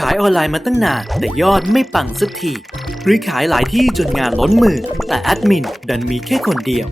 ขายออนไลน์มาตั้งนานแต่ยอดไม่ปังสักที หรือขายหลายที่จนงานล้นมือ แต่แอดมินดันมีแค่คนเดียว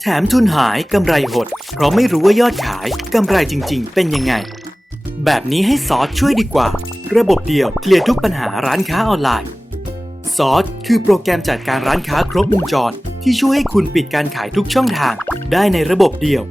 แถมทุนหายกำไรหด เพราะไม่รู้ว่ายอดขายกำไรจริง ๆ เป็นยังไง แบบนี้ให้ซอสช่วยดีกว่า ระบบเดียวเคลียร์ทุกปัญหาร้านค้าออนไลน์ซอสคือโปรแกรมจัดการร้านค้าครบวงจร ที่ช่วยให้คุณปิดการขายทุกช่องทางได้ในระบบเดียว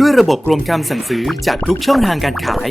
ด้วยระบบรวมคำสั่งซื้อจากทุกช่องทางการขาย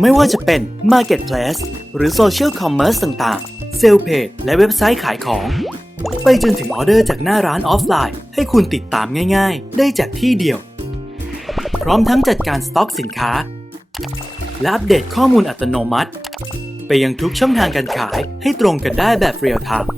ไม่ว่าจะเป็น Marketplace หรือ Social Commerce ต่างๆเซลเพจและเว็บไซต์ขายของ ไปจนถึงออเดอร์จากหน้าร้านออฟไลน์ ให้คุณติดตามง่ายๆ ได้จากที่เดียว พร้อมทั้งจัดการสต็อกสินค้า และอัปเดตข้อมูลอัตโนมัติ ไปยังทุกช่องทางการขายให้ตรงกันได้แบบเรียลไทม์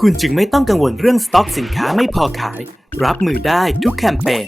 คุณจึงไม่ต้องกังวลเรื่องสต็อกสินค้าไม่พอขาย รับมือได้ทุกแคมเปญ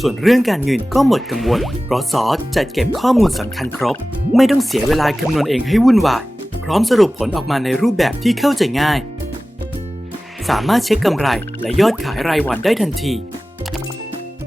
ส่วนเรื่องการเงินก็หมดกังวล เพราะซอสจัดเก็บข้อมูลสำคัญครบ ไม่ต้องเสียเวลาคำนวณเองให้วุ่นวาย พร้อมสรุปผลออกมาในรูปแบบที่เข้าใจง่าย สามารถเช็คกำไรและยอดขายรายวันได้ทันที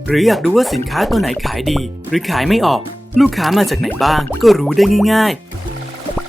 หรืออยากดูว่าสินค้าตัวไหนขายดี หรือขายไม่ออก ลูกค้ามาจากไหนบ้าง ก็รู้ได้ง่าย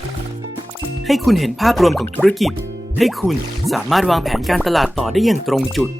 ๆ ให้คุณเห็นภาพรวมของธุรกิจ ให้คุณสามารถวางแผนการตลาดต่อได้อย่างตรงจุด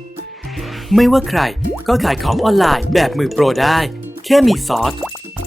ไม่ว่าใครก็ขายของออนไลน์แบบมือโปรได้ แค่มีซอส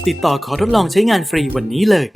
ติดต่อขอทดลองใช้งานฟรีวันนี้เลย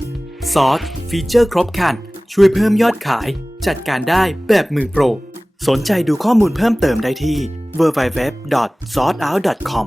ซอสฟีเจอร์ครบครัน ช่วยเพิ่มยอดขาย จัดการได้แบบมือโปร สนใจดูข้อมูลเพิ่มเติมได้ที่ www.sortout.com